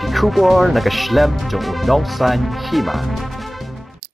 ki khubor na ka shlem jong u nong san hima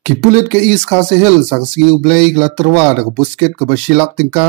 ki pulit ke is kha se hel sang skiu blake la terwa da busket ka bashilak tingka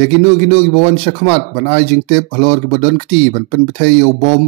ya ginu ginu gi bawan shakmat ban ai jing tep halor gi badon kti ban pen bthai yo bom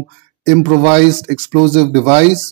improvised explosive device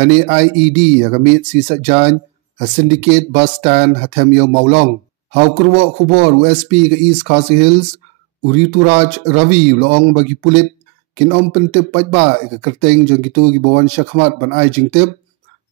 lani IED ya ga mit si sa jan a syndicate bus stand hathem yo maulong. How kurwa khubor USP ga East Khasi Hills Urituraj Ravi long bagi pulit kin om pen tep paj ba ka kerteng jong gitu gi bawan shakmat ban ai jing tep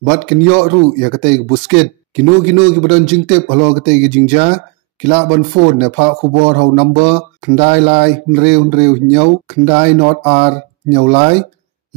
bat kin yo ru ya ka tei busket kinu kinu gi badon jing tep halo ka tei gi jingja kila ban phone ne pha khubor how number. Khandai lai nreu nreu nyau. Khandai not r nyau lai.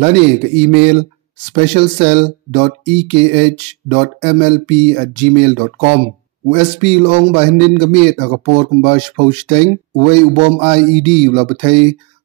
Lani ka email specialcell.ekh.mlp@gmail.com USP long ba hindin gamit aga por kumbash posteng uwe ubom IED ula bathai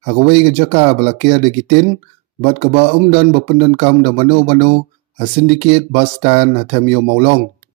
aga wei ga jaka care de gitin bat ka ba umdan bapundan kam da mano mano a syndicate bus stand athamio maulong